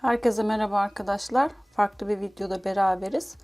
Herkese merhaba arkadaşlar. Farklı bir videoda beraberiz.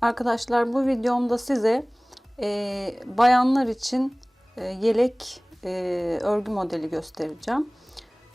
Arkadaşlar bu videomda size e, bayanlar için e, yelek e, örgü modeli göstereceğim.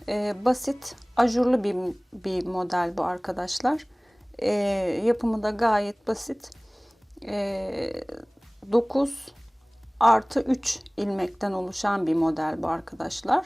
E, basit, ajurlu bir, bir model bu arkadaşlar. E, yapımı da gayet basit. E, 9 artı 3 ilmekten oluşan bir model bu arkadaşlar.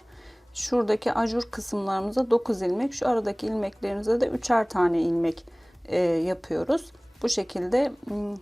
Şuradaki ajur kısımlarımıza 9 ilmek, şu aradaki ilmeklerimize de 3'er tane ilmek e, yapıyoruz. Bu şekilde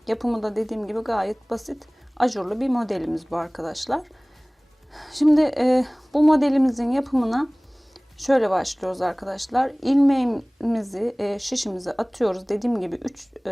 yapımı da dediğim gibi gayet basit, ajurlu bir modelimiz bu arkadaşlar. Şimdi e, bu modelimizin yapımına şöyle başlıyoruz arkadaşlar. İlmeğimizi e, şişimize atıyoruz. Dediğim gibi 3 e,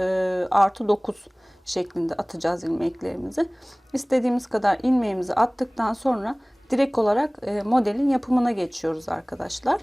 artı 9 şeklinde atacağız ilmeklerimizi. İstediğimiz kadar ilmeğimizi attıktan sonra direkt olarak e, modelin yapımına geçiyoruz arkadaşlar.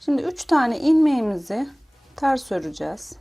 Şimdi 3 tane ilmeğimizi ters öreceğiz.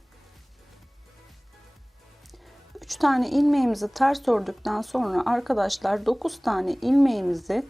3 tane ilmeğimizi ters ördükten sonra arkadaşlar 9 tane ilmeğimizi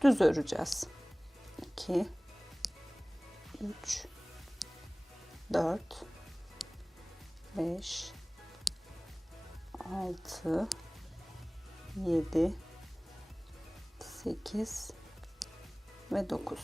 düz öreceğiz. 2 3 4 5 6 7 8 ve 9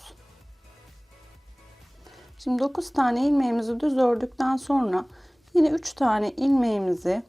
şimdi 9 tane ilmeğimizi düz ördükten sonra yine 3 tane ilmeğimizi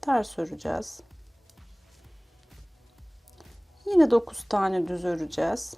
ters öreceğiz. Yine 9 tane düz öreceğiz.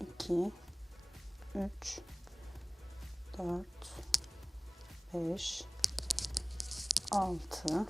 İki, üç, dört, beş, altı,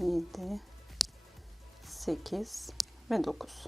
7 8 ve 9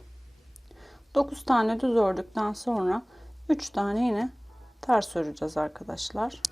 9 tane düz ördükten sonra 3 tane yine ters öreceğiz arkadaşlar.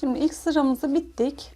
Şimdi ilk sıramızı bittik.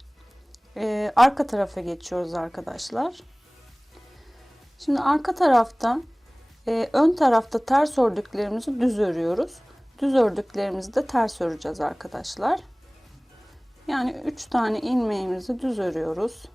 Ee, arka tarafa geçiyoruz arkadaşlar. Şimdi arka tarafta e, ön tarafta ters ördüklerimizi düz örüyoruz. Düz ördüklerimizi de ters öreceğiz arkadaşlar yani 3 tane ilmeğimizi düz örüyoruz.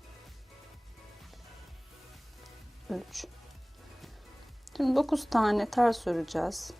3 Şimdi 9 tane ters öreceğiz.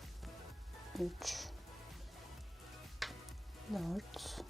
3 4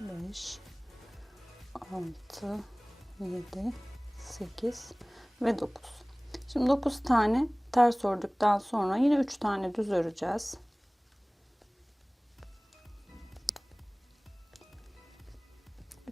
5 6 7 8 ve 9 Şimdi 9 tane ters ördükten sonra yine 3 tane düz öreceğiz.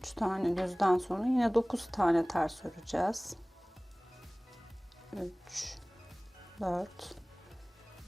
3 tane düzden sonra yine 9 tane ters öreceğiz. 3 4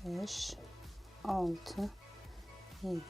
5 6 7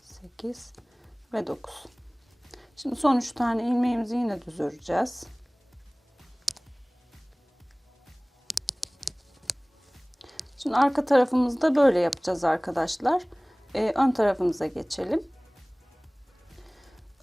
8 ve 9 şimdi son 3 tane ilmeğimizi yine düz öreceğiz. Şimdi arka tarafımızda böyle yapacağız arkadaşlar. Ee, ön tarafımıza geçelim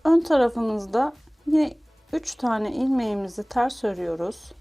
ön tarafımızda yine 3 tane ilmeğimizi ters örüyoruz.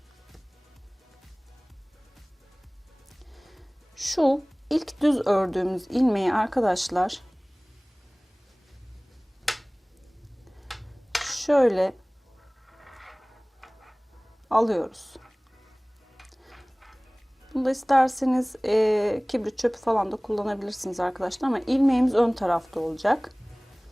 Şu ilk düz ördüğümüz ilmeği arkadaşlar şöyle alıyoruz. Bunda isterseniz e, kibrit çöpü falan da kullanabilirsiniz arkadaşlar ama ilmeğimiz ön tarafta olacak.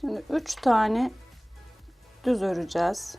Şimdi 3 tane düz öreceğiz.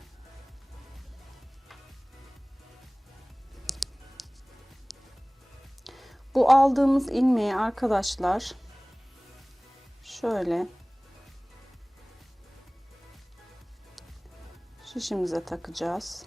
Bu aldığımız ilmeği arkadaşlar şöyle şişimize takacağız.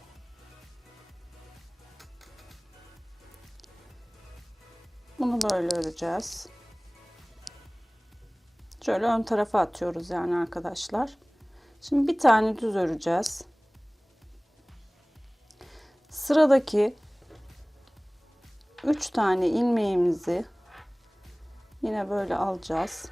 Bunu böyle öreceğiz. Şöyle ön tarafa atıyoruz yani arkadaşlar. Şimdi bir tane düz öreceğiz. Sıradaki 3 tane ilmeğimizi yine böyle alacağız.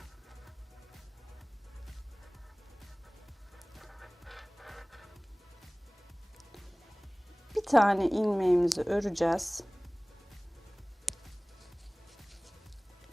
Bir tane ilmeğimizi öreceğiz.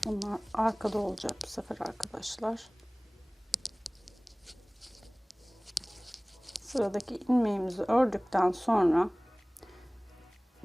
Bunlar arkada olacak bu sefer arkadaşlar. Sıradaki ilmeğimizi ördükten sonra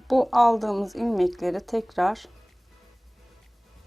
Bu aldığımız ilmekleri tekrar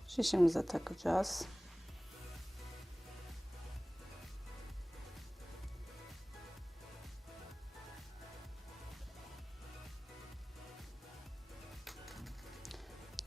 şişimize takacağız.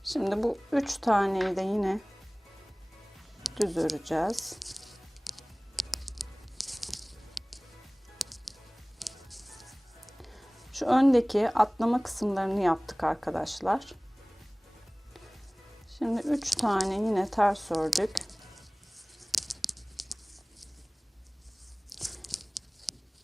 Şimdi bu üç taneyi de yine düz öreceğiz. Şu öndeki atlama kısımlarını yaptık arkadaşlar. Şimdi 3 tane yine ters ördük.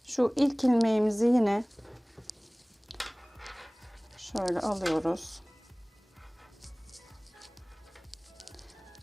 Şu ilk ilmeğimizi yine şöyle alıyoruz.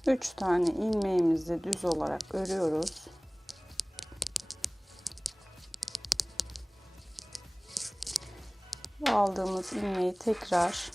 3 tane ilmeğimizi düz olarak örüyoruz. aldığımız ilmeği tekrar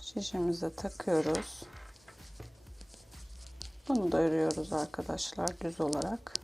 şişimize takıyoruz. Bunu da örüyoruz arkadaşlar düz olarak.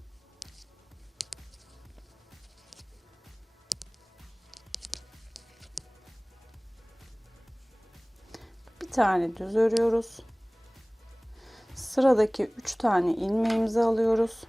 Bir tane düz örüyoruz. Sıradaki 3 tane ilmeğimizi alıyoruz.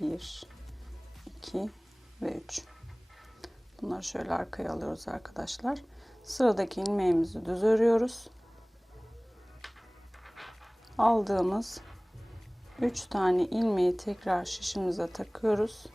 1 2 ve 3. Bunları şöyle arkaya alıyoruz arkadaşlar. Sıradaki ilmeğimizi düz örüyoruz. Aldığımız 3 tane ilmeği tekrar şişimize takıyoruz.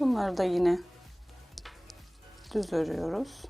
Bunları da yine düz örüyoruz.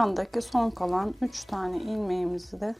yandaki son kalan 3 tane ilmeğimizi de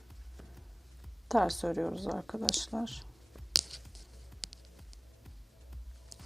ters örüyoruz arkadaşlar.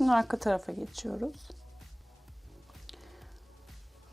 Şimdi arka tarafa geçiyoruz.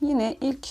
Yine ilk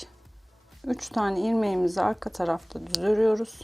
3 tane ilmeğimizi arka tarafta düz örüyoruz.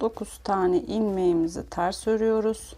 9 tane ilmeğimizi ters örüyoruz.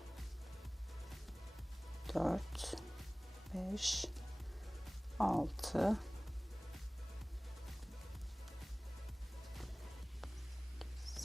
4 5 6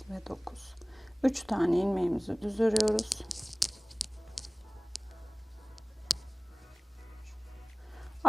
ve 9. 3 tane ilmeğimizi düz örüyoruz.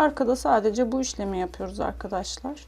Arkada sadece bu işlemi yapıyoruz arkadaşlar.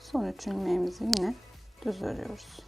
Son üç ilmeğimizi yine düz örüyoruz.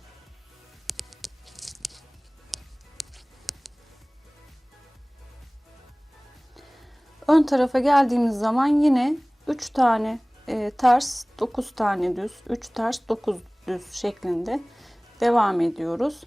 Ön tarafa geldiğimiz zaman yine 3 tane e, ters, 9 tane düz, 3 ters, 9 düz şeklinde devam ediyoruz.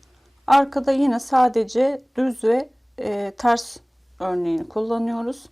Arkada yine sadece düz ve e, ters örneğini kullanıyoruz.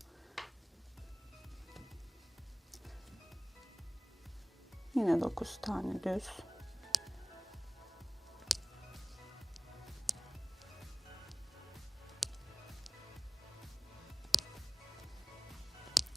Yine 9 tane düz.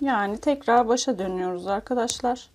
Yani tekrar başa dönüyoruz arkadaşlar.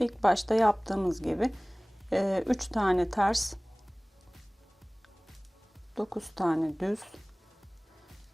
İlk başta yaptığımız gibi 3 e, tane ters 9 tane düz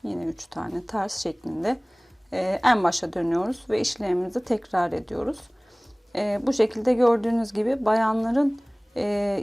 yine 3 tane ters şeklinde e, en başa dönüyoruz ve işlemimizi tekrar ediyoruz. E, bu şekilde gördüğünüz gibi bayanların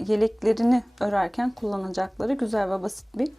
yeleklerini örerken kullanacakları güzel ve basit bir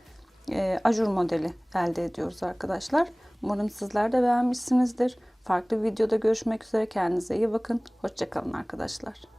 ajur modeli elde ediyoruz arkadaşlar. Umarım sizler de beğenmişsinizdir. Farklı videoda görüşmek üzere. Kendinize iyi bakın. Hoşçakalın arkadaşlar.